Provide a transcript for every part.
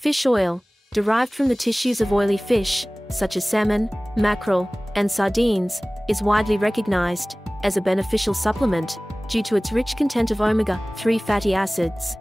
Fish oil, derived from the tissues of oily fish, such as salmon, mackerel, and sardines, is widely recognized as a beneficial supplement due to its rich content of omega-3 fatty acids.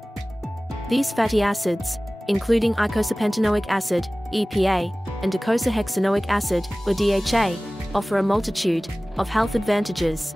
These fatty acids, including eicosapentaenoic acid, EPA, and docosahexaenoic acid, or DHA, offer a multitude of health advantages.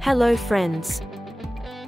Hello friends.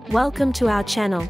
Welcome to our channel.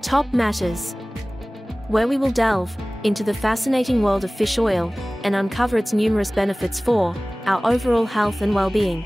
Top Matterz. Where we will delve into the fascinating world of fish oil and uncover its numerous benefits for our overall health and well-being.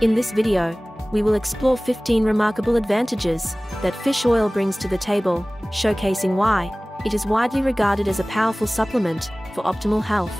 In this video, we will explore 15 remarkable advantages that fish oil brings to the table, showcasing why it is widely regarded as a powerful supplement for optimal health.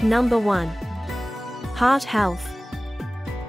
Number 1. Heart Health.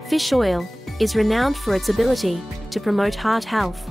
Fish oil is renowned for its ability to promote heart health.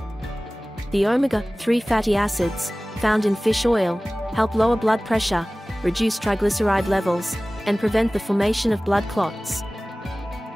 The omega-3 fatty acids found in fish oil help lower blood pressure, reduce triglyceride levels, and prevent the formation of blood clots.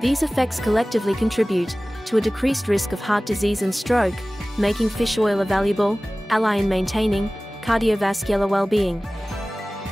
These effects collectively contribute to a decreased risk of heart disease and stroke, making fish oil a valuable ally in maintaining cardiovascular well-being.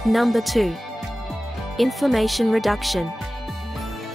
Number 2. Inflammation reduction.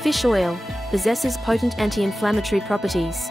Fish oil possesses potent anti-inflammatory properties.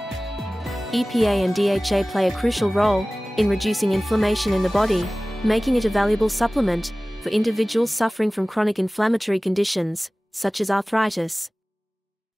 EPA and DHA play a crucial role in reducing inflammation in the body, making it a valuable supplement for individuals suffering from chronic inflammatory conditions, such as arthritis.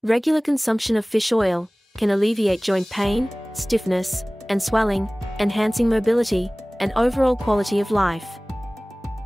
Regular consumption of fish oil can alleviate joint pain, stiffness, and swelling, enhancing mobility and overall quality of life.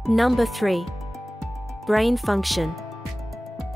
Number 3. Brain function.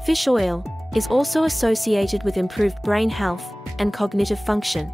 Fish oil is also associated with improved brain health and cognitive function.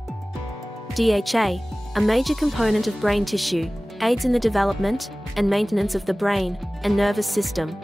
DHA, a major component of brain tissue, aids in the development and maintenance of the brain and nervous system.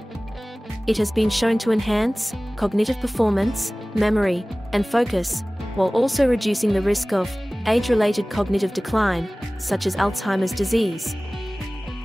It has been shown to enhance cognitive performance, memory, and focus, while also reducing the risk of age-related cognitive decline, such as Alzheimer's disease.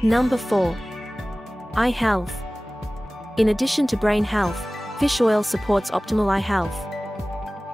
Number 4. Eye health. In addition to brain health, fish oil supports optimal eye health.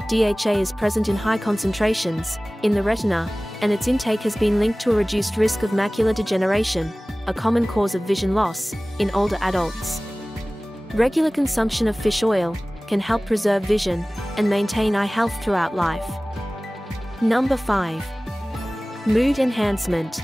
DHA is present in high concentrations in the retina, and its intake has been linked to a reduced risk of macular degeneration, a common cause of vision loss in older adults. Regular consumption of fish oil can help preserve vision and maintain eye health throughout life. Number 5. Mood enhancement.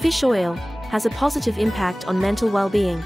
Fish oil has a positive impact on mental well-being.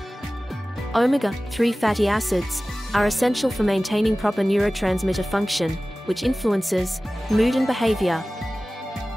Omega-3 fatty acids are essential for maintaining proper neurotransmitter function, which influences mood and behavior.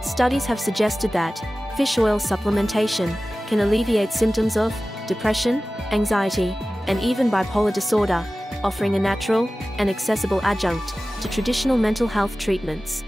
Studies have suggested that fish oil supplementation can alleviate symptoms of depression, anxiety, and even bipolar disorder, offering a natural and accessible adjunct to traditional mental health treatments.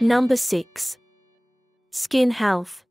Number 6. Skin health.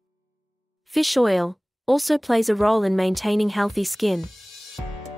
Fish oil also plays a role in maintaining healthy skin.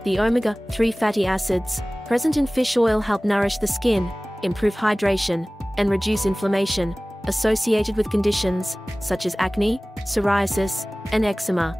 The omega-3 fatty acids present in fish oil help nourish the skin, improve hydration, and reduce inflammation associated with conditions such as acne, psoriasis, and eczema.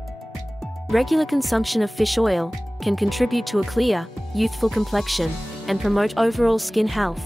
Regular consumption of fish oil can contribute to a clear, youthful complexion and promote overall skin health.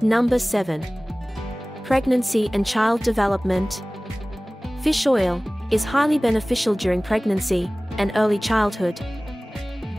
Number 7. Pregnancy and child development. Fish oil is highly beneficial during pregnancy and early childhood.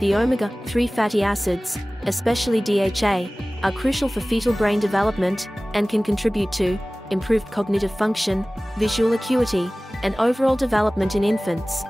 The omega-3 fatty acids, especially DHA, are crucial for fetal brain development and can contribute to improved cognitive function, visual acuity, and overall development in infants.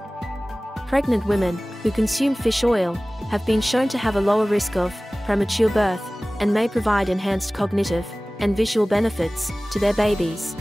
Pregnant women who consume fish oil have been shown to have a lower risk of premature birth and may provide enhanced cognitive and visual benefits to their babies.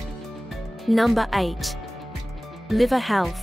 Number 8. Liver health.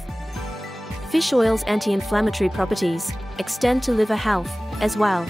Fish oil's anti-inflammatory properties extend to liver health as well.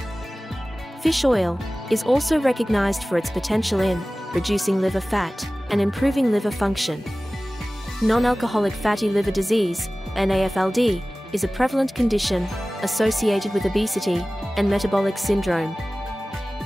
Fish oil is also recognized for its potential in reducing liver fat and improving liver function. Non-alcoholic fatty liver disease, NAFLD, is a prevalent condition associated with obesity and metabolic syndrome.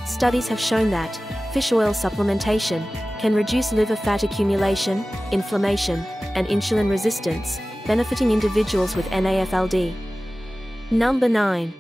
Studies have shown that fish oil supplementation can reduce liver fat accumulation, inflammation, and insulin resistance, benefiting individuals with NAFLD. Number 9.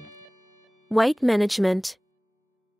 Weight management.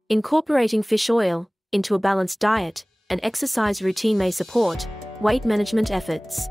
Incorporating fish oil into a balanced diet and exercise routine may support weight management efforts.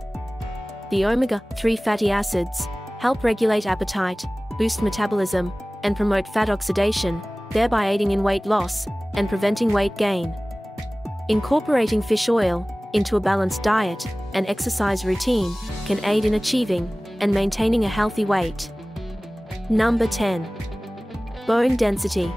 The omega 3 fatty acids help regulate appetite, boost metabolism, and promote fat oxidation, thereby aiding in weight loss and preventing weight gain. Incorporating fish oil into a balanced diet and exercise routine can aid in achieving and maintaining a healthy weight. Number 10. Bone density.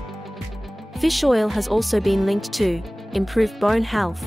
Fish oil has also been linked to improved bone health.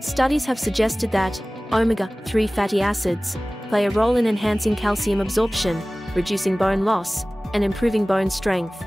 Studies have suggested that omega-3 fatty acids play a role in enhancing calcium absorption, reducing bone loss, and improving bone strength.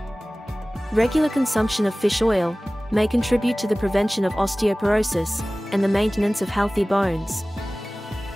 Regular consumption of fish oil may contribute to the prevention of osteoporosis and the maintenance of healthy bones.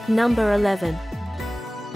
Number 11.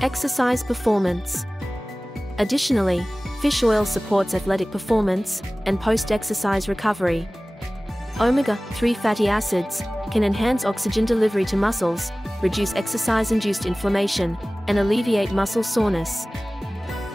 Exercise performance. Additionally, fish oil supports athletic performance and post-exercise recovery. Omega-3 fatty acids can enhance oxygen delivery to muscles, reduce exercise-induced inflammation, and alleviate muscle soreness.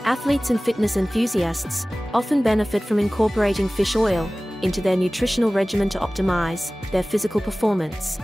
Athletes and fitness enthusiasts often benefit from incorporating fish oil into their nutritional regimen to optimize their physical performance.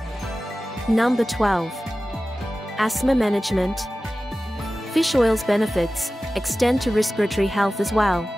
Number 12. Asthma management. Fish oil's benefits extend to respiratory health as well.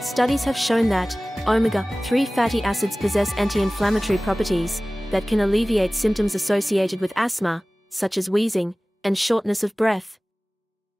Studies have shown that omega-3 fatty acids possess anti-inflammatory properties that can alleviate symptoms associated with asthma, such as wheezing and shortness of breath.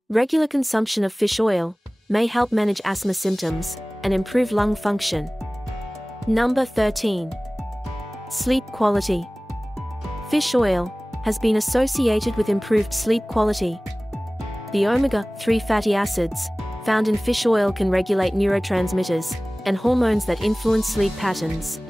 Regular consumption of fish oil may help manage asthma symptoms and improve lung function. Number 13. Sleep quality. Fish oil has been associated with improved sleep quality. The omega-3 fatty acids found in fish oil can regulate neurotransmitters and hormones that influence sleep patterns.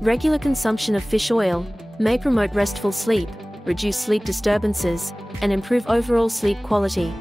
Regular consumption of fish oil may promote restful sleep, reduce sleep disturbances, and improve overall sleep quality.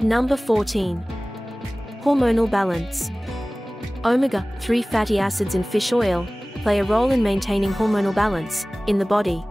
Number 14. Hormonal balance. Omega-3 fatty acids in fish oil play a role in maintaining hormonal balance in the body.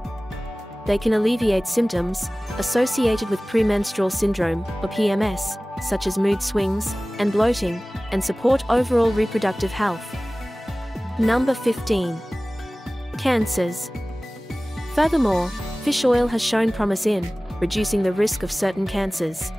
They can alleviate symptoms associated with premenstrual syndrome or PMS, such as mood swings and bloating, and support overall reproductive health. Number 15. Cancers. Furthermore, fish oil has shown promise in reducing the risk of certain cancers.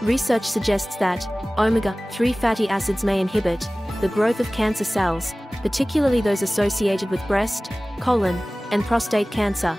Research suggests that omega-3 fatty acids may inhibit the growth of cancer cells, particularly those associated with breast, colon, and prostate cancer.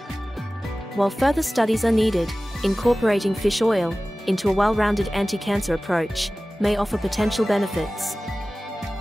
While further studies are needed, incorporating fish oil into a well-rounded anti-cancer approach may offer potential benefits.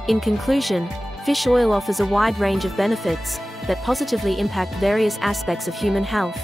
In conclusion, fish oil offers a wide range of benefits that positively impact various aspects of human health.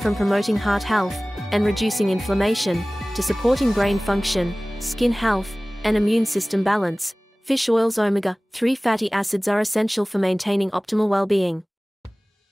From promoting heart health and reducing inflammation, to supporting brain function, skin health, and immune system balance, fish oil's omega-3 fatty acids are essential for maintaining optimal well-being.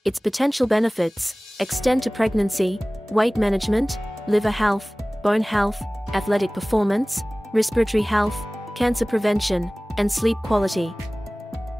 Its potential benefits extend to pregnancy, weight management, liver health, bone health, athletic performance, respiratory health, cancer prevention, and sleep quality.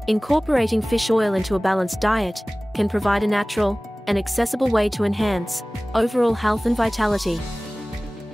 Incorporating fish oil into a balanced diet can provide a natural and accessible way to enhance overall health and vitality.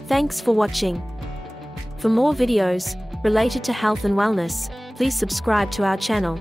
Thanks for watching. For more videos related to health and wellness, please subscribe to our channel.